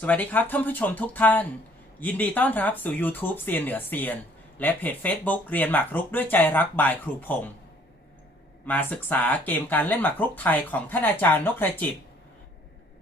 สวัสดีครับท่านผู้ชมทุกท่าน ยินดีต้อนรับสู่ YouTube เซียนเหนือเซียน และเพจ Facebook เรียนหมากรุกด้วยใจรักบายครูพงศ์มาศึกษาเกมการเล่นหมากรุกไทยของท่านอาจารย์นกกระจิบ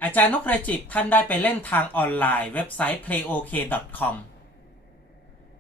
อาจารย์นกกระจิบท่านได้ไปเล่นทางออนไลน์เว็บไซต์ playok.com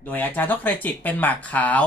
โดยอาจารย์นกกระจิบเป็นหมากขาว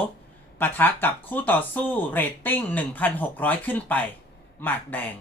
ปะทะกับคู่ต่อสู้เรตติ้ง 1,600 ขึ้นไป หมากแดง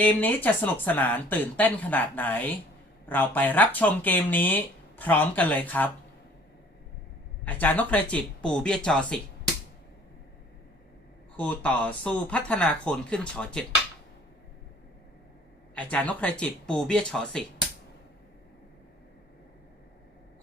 เกมนี้จะสนุกสนานตื่นเต้นขนาดไหน เราไปรับชมเกมนี้พร้อมกันเลยครับ อาจารย์นกกระจิบปู่เบี้ยจอสิครูต่อสู้พัฒนาคนขึ้นฉอเจ็ดอาจารย์นกกระจิบปู่เบี้ยฉอสิ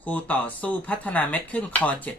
ครูต่อสู้พัฒนาเม็ดขึ้นคอเจ็ด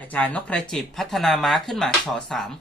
อาจารย์นกกระจิบพัฒนาม้าขึ้นมาฉอสาม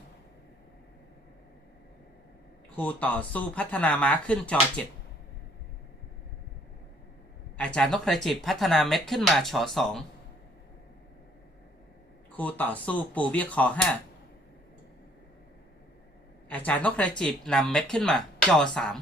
ครูต่อสู้พัฒนาม้าขึ้นจอเจ็ดอาจารย์นกกระจิบพัฒนาเม็ดขึ้นมาชอสองครูต่อสู้ปูเบี้ยคอห้าอาจารย์นกกระจิบนำเม็ดขึ้นมาจอสาม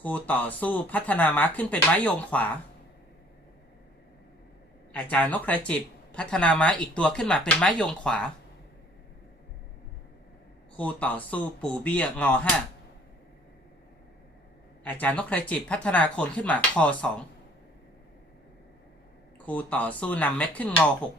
ครูต่อสู้พัฒนาม้าขึ้นเป็นไม้โยงขวา อาจารย์นกกระจิบพัฒนาม้าอีกตัวขึ้นมาเป็นไม้โยงขวา ครูต่อสู้ปูเบี้ยงอห้าอาจารย์นกกรจิบพัฒนาคนขึ้นมาคอสองครูต่อสู้นำเม็ดขึ้นงอหก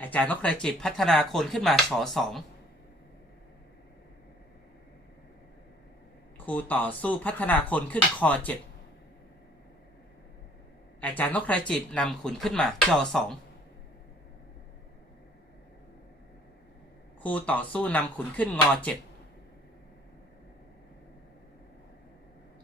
อาจารย์นกกรจิบพัฒนาคนขึ้นมาชอสองครูต่อสู้พัฒนาคนขึ้นคอเจ็ดอาจารย์นกกรจิบนำขุนขึ้นมาจอสอง ครูต่อสู้นำขุนขึ้นงอเจ็ด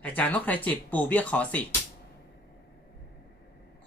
อาจารย์นกกระจิบปูเบี้ยขอสิ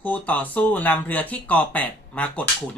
ครูต่อสู้นำเรือที่กอแปดมากดขุน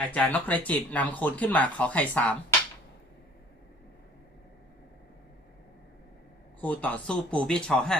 อาจารย์นกกระจิบนำโคนขึ้นมาขอไข่สามครูต่อสู้ปูเบี้ยชอห้า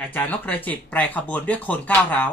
อาจารย์นกกระจิบแปรขบวนด้วยโคนก้าวร้าว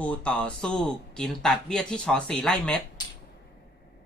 ครูต่อสู้กินตัดเบี้ยที่ชอสี่ไล่เม็ด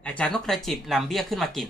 อาจารย์นกกระจิบนำเบี้ยขึ้นมากิน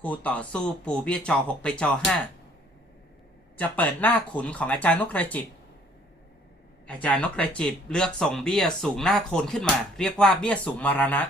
ครูต่อสู้ปูเบี้ยจอหกไปจอห้าจะเปิดหน้าขุนของอาจารย์นกกระจิบ อาจารย์นกกระจิบเลือกส่งเบี้ยสูงหน้าโคนขึ้นมา เรียกว่าเบี้ยสูงมรณะ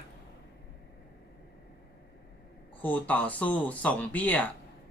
ครูต่อสู้ส่งเบี้ย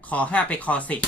คอห้าไปคอสิบ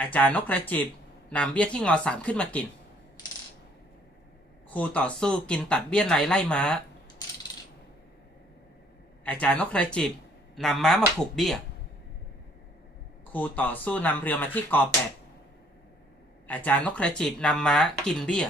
อาจารย์นกกระจิบ นำเบี้ยที่งอสามขึ้นมากิน ครูต่อสู้กินตัดเบี้ยในไล่ม้า อาจารย์นกกระจิบนำม้ามาผูกเบี้ย ครูต่อสู้นำเรือมาที่กอแปดอาจารย์นกกระจิบนำม้ากินเบี้ย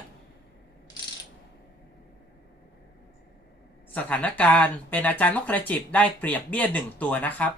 สถานการณ์เป็นอาจารย์นกกระจิบได้เปรียบเบี้ยหนึ่งตัวนะครับ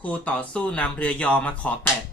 ครูต่อสู้นำเรือยอมาขอแปด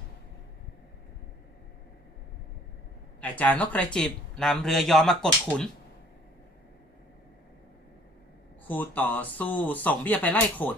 อา จารย์นกกระจิบนำเรือยอมากดขุนครูต่อสู้ส่งเบี้ยไปไล่โคน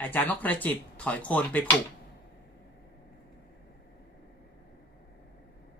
อาจารย์นกกระจิบถอยโคนไปผูก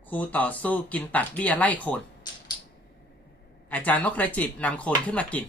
ครูต่อสู้กินตัดเบี้ยไล่โคนอาจารย์นกกระจิบนำโคนขึ้นมากิน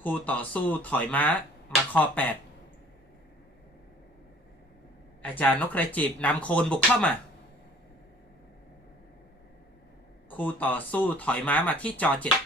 ครูต่อสู้ถอยม้ามาคอแปด อาจารย์นกกระจิบนำโคนบุกเข้ามาครูต่อสู้ถอยม้ามาที่จอเจ็ด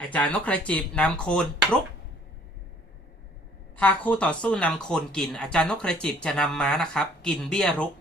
อาจารย์นกกระจิบนำโคนรุก ถ้าคู่ต่อสู้นำโคนกิน อาจารย์นกกระจิบจะนำม้านะครับ กินเบี้ยรุก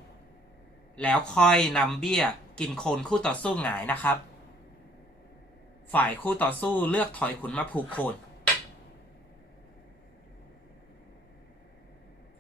แล้วค่อยนำเบี้ยกินโคนคู่ต่อสู้หงายนะครับ ฝ่ายคู่ต่อสู้เลือกถอยขุนมาผูกโคน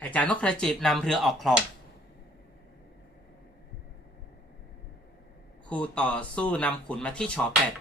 อาจารย์นกกระจิบนำเรือออกคลองครูต่อสู้นำขุนมาที่ชอแปด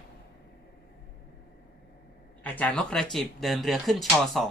อาจารย์นกกระจิบเดินเรือขึ้นชอสอง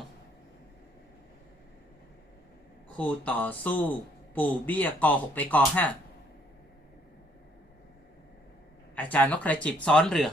ครูต่อสู้ปูเบี้ยกอหกไปกอห้าอาจารย์นกกระจิบซ้อนเรือ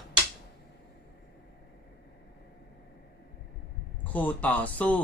คู่ต่อสู้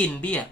กินเบี้ย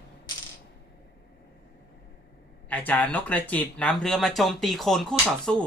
อาจารย์นกกระจิบนำเรือมาโจมตีโคนคู่ต่อสู้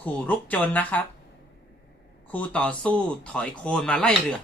ขู่รุกจนนะครับ คู่ต่อสู้ถอยโคนมาไล่เรือ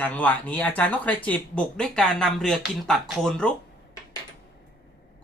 จังหวะนี้อาจารย์นกกระจิบบุกด้วยการนำเรือกินตัดโคนรุก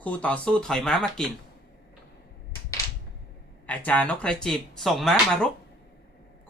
คู่ต่อสู้ถอยม้ามากิน อาจารย์นกกระจิบส่งม้ามารุก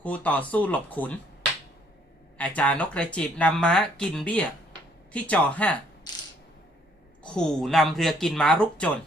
คู่ต่อสู้หลบขุน อาจารย์นกกระจิบนำม้ากินเบี้ยที่จอห้า ขู่นำเรือกินม้ารุกจน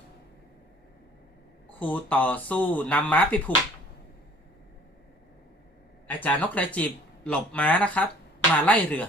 คู่ต่อสู้นำม้าไปผูก อาจารย์นกกระจิบหลบม้านะครับ มาไล่เรือ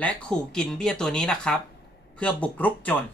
และขู่กินเบี้ยตัวนี้นะครับ เพื่อบุกรุกจน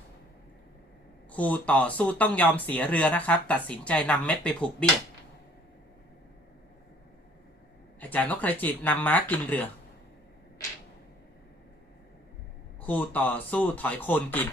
คู่ต่อสู้ต้องยอมเสียเรือนะครับ ตัดสินใจนำเม็ดไปผูกเบี้ย อาจารย์นกกระจิบนำม้ากินเรือ คู่ต่อสู้ถอยโคนกิน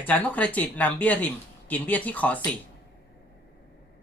อาจารย์นกกระจิบนำเบี้ยริม กินเบี้ยที่ขอสี่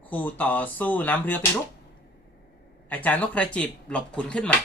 คู่ต่อสู้นำเรือไปรุก อาจารย์นกกระจิบหลบขุนขึ้นมา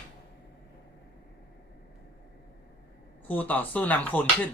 คู่ต่อสู้นำโคนขึ้น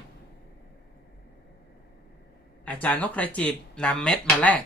อาจารย์นกกระจิบนำเม็ดมาแลก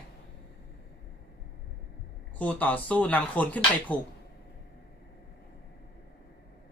คู่ต่อสู้นำโคนขึ้นไปผูก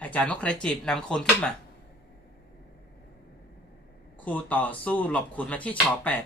อาจารย์นกกระจิบนำโคนขึ้นมา คูต่อสู้หลบขุนมาที่ชอแปด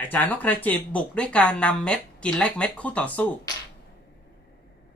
อาจารย์นกกระจิบบุกด้วยการนำเม็ดกินแลกเม็ดคู่ต่อสู้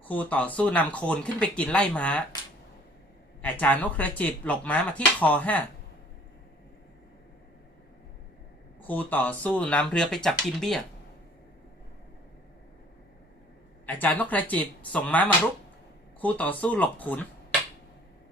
คู่ต่อสู้นำโคนขึ้นไปกินไล่ม้า อาจารย์นกกระจิบหลบม้ามาที่คอห้าคู่ต่อสู้นำเรือไปจับกินเบี้ย อาจารย์นกกระจิบส่งม้ามารุกคู่ต่อสู้หลบขุน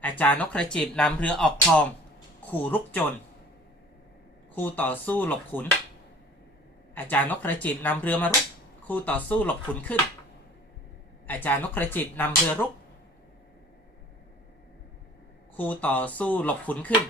อาจารย์นกกระจิบนำเรือออกคลอง ขู่รุกจน คู่ต่อสู้หลบขุน อาจารย์นกกระจิบนำเรือมารุก คู่ต่อสู้หลบขุนขึ้น อาจารย์นกกระจิบนำเรือรุก คู่ต่อสู้หลบขุนขึ้น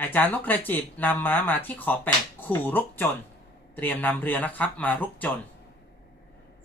อาจารย์นกกระจิบนำม้ามาที่ขอแปดขู่รุกจน เตรียมนำเรือนะครับมารุกจน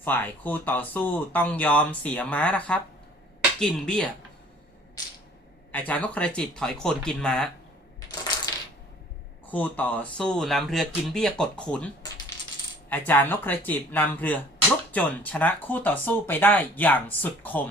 ฝ่ายคู่ต่อสู้ต้องยอมเสียม้านะครับ กินเบี้ย อาจารย์นกกระจิบถอยโคนกินม้า คู่ต่อสู้นำเรือกินเบี้ยกดขุน อาจารย์นกกระจิบนำเรือรุกจนชนะคู่ต่อสู้ไปได้อย่างสุดคม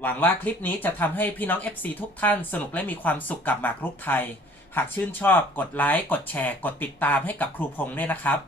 หวังว่าคลิปนี้จะทำให้พี่น้อง FC ทุกท่านสนุกและมีความสุขกับหมากรุกไทย หากชื่นชอบกดไลค์กดแชร์ กดติดตามให้กับครูพงษ์ด้วยนะครับ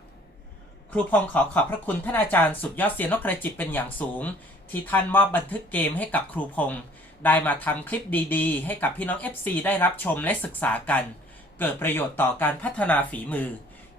ครูพงษ์ขอขอบพระคุณท่านอาจารย์สุดยอดเซียนนกกระจิบเป็นอย่างสูง ที่ท่านมอบบันทึกเกมให้กับครูพงษ์ ได้มาทำคลิปดีๆ ให้กับพี่น้อง FC ได้รับชมและศึกษากัน เกิดประโยชน์ต่อการพัฒนาฝีมือ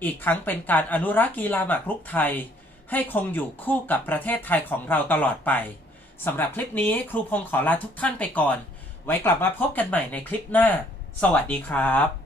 อีกทั้งเป็นการอนุรักษ์กีฬาหมากรุกไทย ให้คงอยู่คู่กับประเทศไทยของเราตลอดไปสำหรับคลิปนี้ครูพงศ์ขอลาทุกท่านไปก่อน ไว้กลับมาพบกันใหม่ในคลิปหน้า สวัสดีครับ